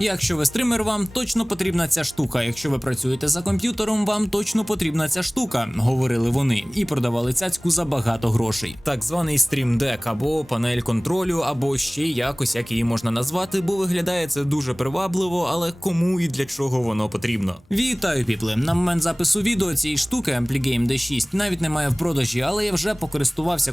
Якщо ви стример, вам точно потрібна ця штука. Якщо ви працюєте за комп'ютером, вам точно потрібна ця штука, говорили вони, і продавали цяцьку за багато грошей. Так званий Deck або панель контролю, або ще якось як її можна назвати, бо виглядає це дуже привабливо, але кому і для чого воно потрібно. Вітаю, піпли! На момент запису відео цієї штуки Ampligame D6 навіть немає в продажі, але я вже покористувався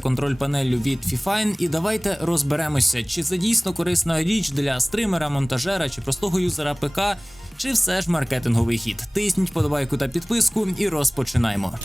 контроль панеллю від Fifine, і давайте розберемося, чи це дійсно корисна річ для стримера, монтажера чи простого юзера ПК, чи все ж маркетинговий хід. Тисніть подобайку та підписку і розпочинаємо.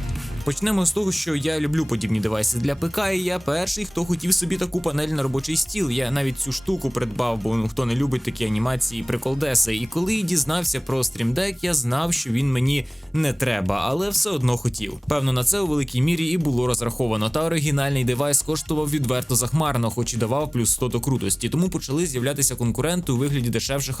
Почнемо з того, що я люблю подібні девайси для ПК, і я перший, хто хотів собі таку панель на робочий стіл. Я навіть цю штуку придбав, бо ну хто не любить такі анімації, приколдеси. І коли дізнався про Deck, я знав, що він мені не треба, але все одно хотів. Певно, на це у великій мірі і було розраховано. Та оригінальний девайс коштував відверто захмарно, хоч і давав плюс 100 до крутості. Тому почали з'являтися конкуренти у вигляді дешевших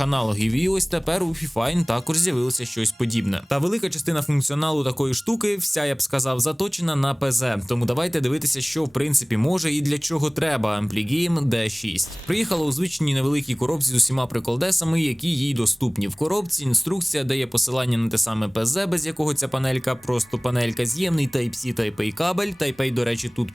аналогів. І ось тепер у Fifine також з'явилося щось подібне. Та велика частина функціоналу такої штуки, вся я б сказав, заточена на ПЗ. Тому давайте дивитися, що в принципі може і для чого треба. Ampligame D6. Приїхала у звичній невеликій коробці з усіма приколдесами, які їй доступні. В коробці інструкція дає посилання на те саме ПЗ, без якого ця панелька, просто панелька з'ємний Type-C Type-A кабель. Type-A, до речі, тут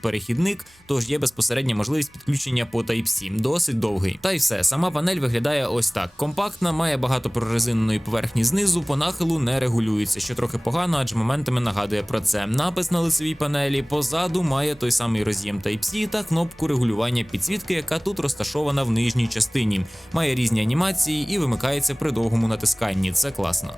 перехідник, тож є безпосередня можливість підключення по Type-C. Досить довгий. Та й все. Сама панель виглядає ось так. Компактна, має багато прорезиненої поверхні знизу, по нахилу не регулюється, що трохи погано, адже моментами нагадує про це. Напис на лицевій панелі позаду має той самий роз'єм Type-C та кнопку регулювання підсвітки, яка тут розташована в нижній частині. Має різні анімації і вимикається при довгому натисканні. Це класно.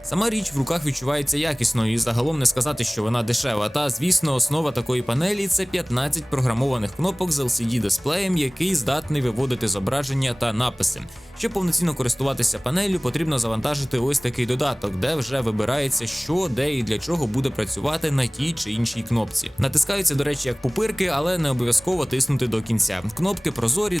Сама річ в руках відчувається якісною і загалом не сказати, що вона дешева. Та звісно, основа такої панелі це 15 програмованих кнопок з LCD дисплеєм, який здатний виводити зображення та написи. Щоб повноцінно користуватися панеллю, потрібно завантажити ось такий додаток, де вже вибирається, що, де і для чого буде працювати на тій чи іншій кнопці. Натискаються, до речі, як пупирки, але не обов'язково тиснути до кінця. Кнопки прозорі,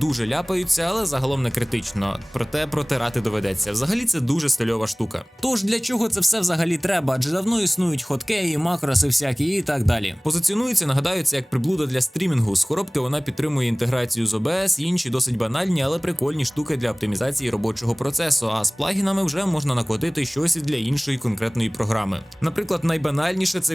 дуже ляпаються, але загалом не критично. Проте протирати доведеться. Взагалі це дуже стильова штука. Тож для чого це все взагалі треба? Адже давно існують хоткеї, макроси всякі і так далі. Позиціонується, нагадаю, це як приблуда для стрімінгу. З коробки вона підтримує інтеграцію з OBS, інші досить банальні, але прикольні штуки для оптимізації робочого процесу. А з плагінами вже можна накотити щось для іншої конкретної програми. Наприклад, найбанальніше це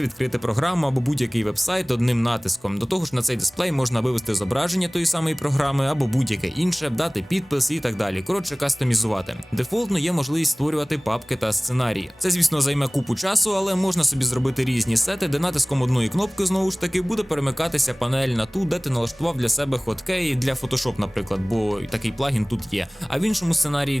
відкрити програму або будь-який вебсайт одним натиском. До того ж, на цей дисплей можна вивести зображення тої самої програми або будь-яке інше, дати підпис і так далі. Коротше, кастомізувати. Дефолтно є можливість створювати папки та сценарії. Це, звісно, займе купу часу, але можна собі зробити різні сети, де натиском одної кнопки знову ж таки буде перемикатися панель на ту, де ти налаштував для себе хоткеї для Photoshop, наприклад, бо такий плагін тут є. А в іншому сценарії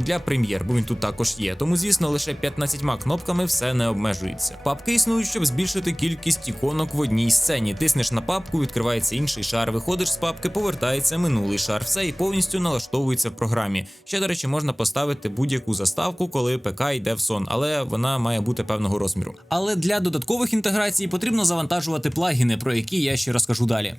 для Premiere, бо він тут також є. Тому, звісно, лише 15 кнопками все не обмежується. Папки існують, щоб збільшити кількість іконок в одній сцені. Тиснеш на папку, відкривається інший шар, виходиш з папки, повертається минулий шар. Все і повністю налаштовується в програмі. Ще, до речі, можна поставити будь-яку заставку, коли ПК йде в сон, але вона має бути певного розміру. Але для додаткових інтеграцій потрібно завантажувати плагіни, про які я ще розкажу далі.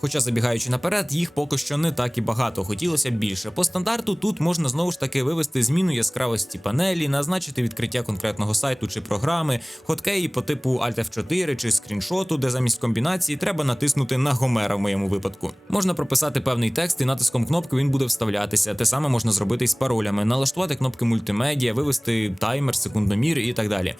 Хоча забігаючи наперед, їх поки що не так і багато, хотілося б більше. По стандарту тут можна знову ж таки вивести зміну яскравості панелі, назначити відкриття конкретного сайту чи програми, хоткеї по типу Alt F4 чи скріншоту, де замість комбінації треба натиснути на Гомера в моєму випадку. Можна прописати певний текст і натиском кнопки він буде вставлятися. Те саме можна зробити і з паролями, налаштувати кнопки мультимедіа, вивести таймер, секундомір і так далі.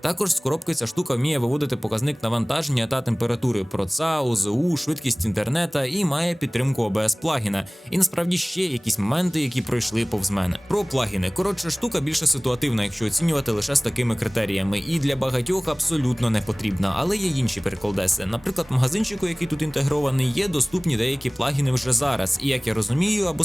Також з коробки ця штука вміє виводити показник навантаження та температури проца, ОЗУ, швидкість інтернета і має підтримку ОБС плагіна. І насправді ще якісь моменти, які пройшли повз мене. Про плагіни. Коротше, штука більше ситуативна, якщо оцінювати лише з такими критеріями, і для багатьох абсолютно не потрібна. Але є інші приколдеси. Наприклад, магазинчику, який тут інтегрований, є доступні деякі плагіни вже зараз. І як я розумію або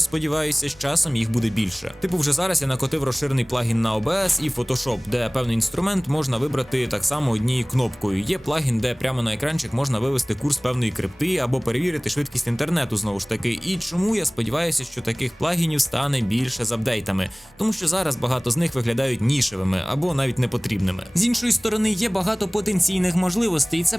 сподіваюся, з часом їх буде більше. Типу, вже зараз я накотив розширений плагін на OBS і Photoshop, де певний інструмент можна вибрати так само однією кнопкою. Є плагін, де прямо на екранчик можна вивести курс певної крипти або перевірити швидкість інтернету знову ж таки. І чому я сподіваюся, що таких плагінів стане більше з апдейтами, тому що зараз багато з них виглядають нішевими або навіть непотрібними. З іншої сторони, є багато потенційних можливостей, і це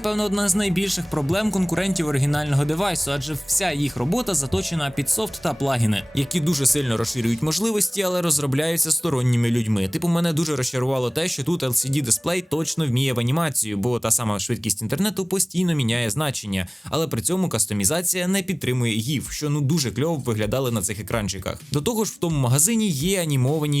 певно одна з найбільших найбільших проблем конкурентів оригінального девайсу, адже вся їх робота заточена під софт та плагіни, які дуже сильно розширюють можливості, але розробляються сторонніми людьми. Типу, мене дуже розчарувало те, що тут LCD дисплей точно вміє в анімацію, бо та сама швидкість інтернету постійно міняє значення, але при цьому кастомізація не підтримує GIF, що ну дуже кльово виглядали на цих екранчиках. До того ж, в тому магазині є анімовані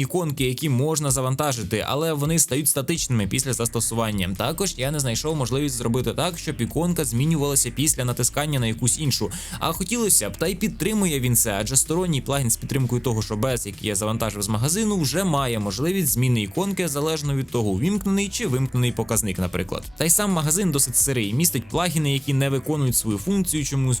іконки, які можна завантажити, але вони стають статичними після застосування. Також я не знайшов можливість зробити так, щоб іконка змінювалася після натискання на якусь іншу. А хотілося б, та й підтримує він це, адже сторонній плагін з підтримкою того, що без, який я завантажив з магазину, вже має можливість зміни іконки залежно від того, увімкнений чи вимкнений показник, наприклад. Та й сам магазин досить сирий, містить плагіни, які не виконують свою функцію, чомусь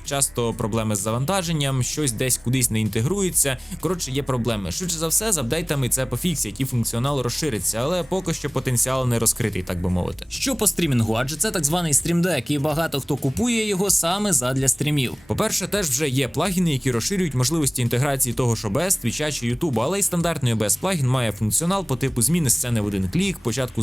часто проблеми з завантаженням, щось десь кудись не інтегрується. Коротше, є проблеми. Швидше за все, з апдейтами це пофіксять і функціонал розшириться, але поки що потенціал не розкритий, так би мовити. Що по стрімінгу, адже це так званий стрімдек, і багато хто купує його саме задля стрімів. По-перше, теж вже є плагіни, які розширюють можливості інтеграції того ж OBS, Твіча чи Ютубу, але й стандартний OBS плагін має функціонал по типу зміни сцени в один клік, початку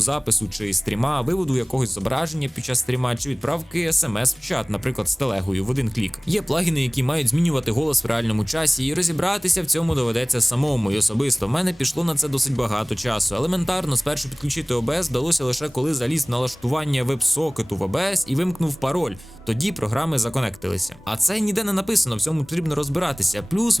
запису чи стріма, виводу якогось зображення під час стріма, чи відправки смс в чат, наприклад, з телегою в один клік. Є плагіни, які мають змінювати голос в реальному часі, і розібратися в цьому доведеться самому. І особисто в мене пішло на це досить багато часу. Елементарно спершу підключити OBS вдалося лише коли заліз налаштування веб-сокету в OBS і вимкнув пароль. Тоді програми законектилися. А це ніде не написано, в цьому потрібно розбиратися. Плюс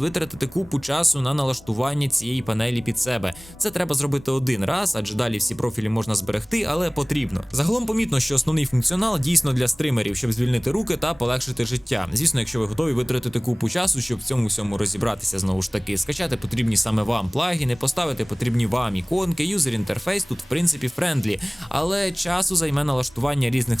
витратити купу часу на налаштування цієї панелі під себе. Це треба зробити один раз, адже далі всі профілі можна зберегти, але потрібно. Загалом помітно, що основний функціонал дійсно для стримерів, щоб звільнити руки та полегшити життя. Звісно, якщо ви готові витратити купу часу, щоб в цьому всьому розібратися знову ж таки, скачати потрібні саме вам плагіни, поставити потрібні вам іконки, юзер інтерфейс тут в принципі френдлі, але часу займе налаштування різних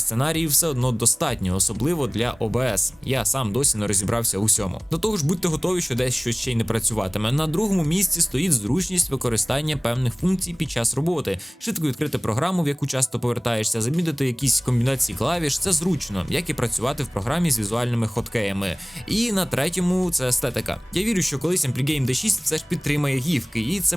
сценаріїв все одно достатньо, особливо для OBS. Я сам досі не розібрався у всьому. До того ж, будьте готові, що десь щось ще й не працюватиме. На другому місці стоїть зручність використання певних функцій під час роботи, швидко відкрити програму, в яку часто повертаєшся, замітити якісь комбінації клавіш. Це зручно, як і працювати в програмі з візуальними хоткеями. І на третьому це естетика. Я вірю, що колись Amplygame D6 все ж підтримає гівки, і це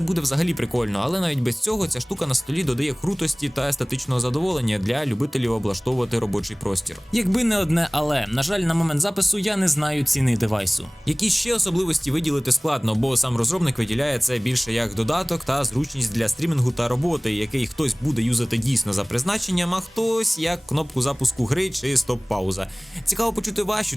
буде взагалі прикольно. Але навіть без цього ця штука на столі додає крутості та естетичного задоволення для любителів облаштовувати робочий простір. Якби не одне, але на жаль, на момент запису я не знаю ціни девайсу. Які ще особливості виділити складно, бо сам розробник виділяє це більше як додаток та зручність для стрімінгу та роботи, який хтось буде юзати дійсно за призначенням, а хтось як кнопку запуску гри чи стоп-пауза. Цікаво почути ваші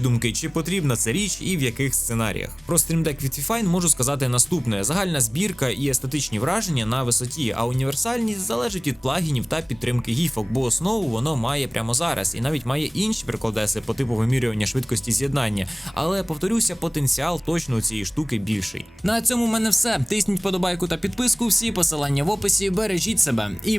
думки, чи потрібна ця річ і в яких сценаріях. Про Stream Deck від Fifine можу сказати наступне: загальна збірка і естетичні враження на висоті, а універсальність залежить від плагінів та підтримки гіфок, бо основу воно має прямо зараз і навіть має інші прикладеси по типу вимірювання швидкості з'єднання. Але повторюся, потенціал точно у цієї штуки більший. На цьому в мене все. Тисніть подобайку та підписку, всі посилання в описі. Бережіть себе і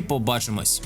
побачимось.